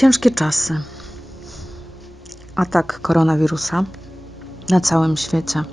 Ciężkie czasy. Atak koronawirusa na całym świecie.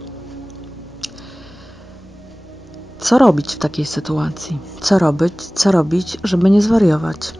Co robić w takiej sytuacji? Co robić, co robić, żeby nie zwariować?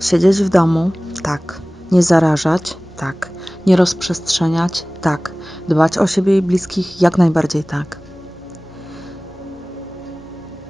Siedzieć w domu? Tak. Nie zarażać? Tak. Nie rozprzestrzeniać? Tak. Dbać o siebie i bliskich? Jak najbardziej tak.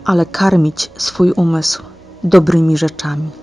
Ale karmić swój umysł dobrymi rzeczami.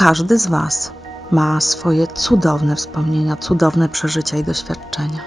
Każdy z Was ma swoje cudowne wspomnienia, cudowne przeżycia i doświadczenia.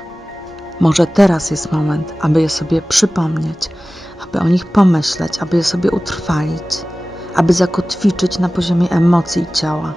Może teraz jest moment, aby je sobie przypomnieć, aby o nich pomyśleć, aby je sobie utrwalić, aby zakotwiczyć na poziomie emocji i ciała.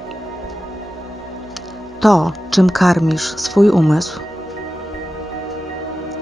To, czym karmisz swój umysł,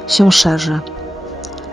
się szerzy,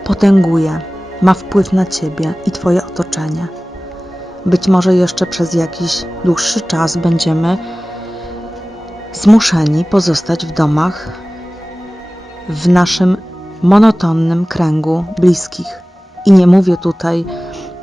potęguje, ma wpływ na Ciebie i Twoje otoczenie. Być może jeszcze przez jakiś dłuższy czas będziemy zmuszeni pozostać w domach w naszym monotonnym kręgu bliskich. I nie mówię tutaj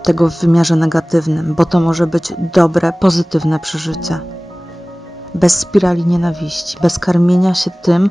tego w wymiarze negatywnym, bo to może być dobre, pozytywne przeżycie. Bez spirali nienawiści, bez karmienia się tym,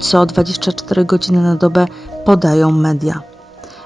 co 24 godziny na dobę podają media.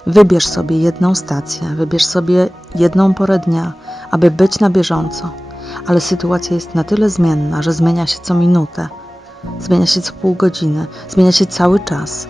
Wybierz sobie jedną stację, wybierz sobie jedną porę dnia, aby być na bieżąco, ale sytuacja jest na tyle zmienna, że zmienia się co minutę, zmienia się co pół godziny, zmienia się cały czas.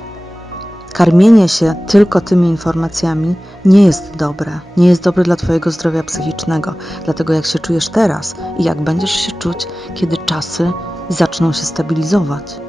Karmienie się tylko tymi informacjami nie jest dobre, nie jest dobre dla Twojego zdrowia psychicznego, dlatego jak się czujesz teraz i jak będziesz się czuć, kiedy czasy zaczną się stabilizować.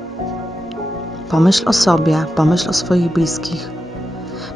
Pomyśl o sobie, pomyśl o swoich bliskich,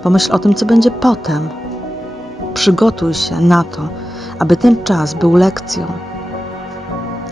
pomyśl o tym, co będzie potem. Przygotuj się na to, aby ten czas był lekcją,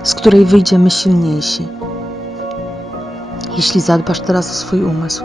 z której wyjdziemy silniejsi. Jeśli zadbasz teraz o swój umysł,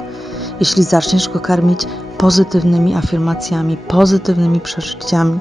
jeśli zaczniesz go karmić pozytywnymi afirmacjami, pozytywnymi przeżyciami,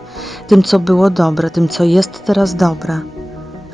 tym, co było dobre, tym, co jest teraz dobre,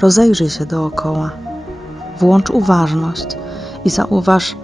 rozejrzyj się dookoła, włącz uważność i zauważ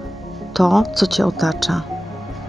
to, co cię otacza,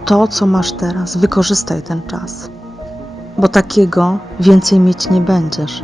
to, co masz teraz. Wykorzystaj ten czas, bo takiego więcej mieć nie będziesz.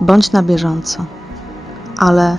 Bądź na bieżąco, ale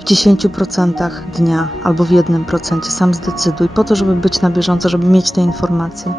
w 10% dnia albo w 1% sam zdecyduj po to, żeby być na bieżąco, żeby mieć te informacje,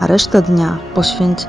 a resztę dnia poświęć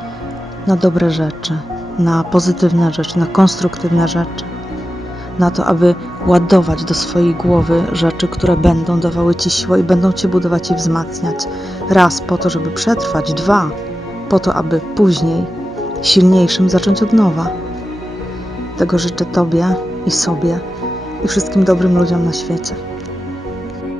na dobre rzeczy, na pozytywne rzeczy, na konstruktywne rzeczy, na to, aby ładować do swojej głowy rzeczy, które będą dawały ci siłę i będą cię budować i wzmacniać. Raz po to, żeby przetrwać, dwa po to, aby później silniejszym zacząć od nowa. Tego życzę Tobie i sobie i wszystkim dobrym ludziom na świecie.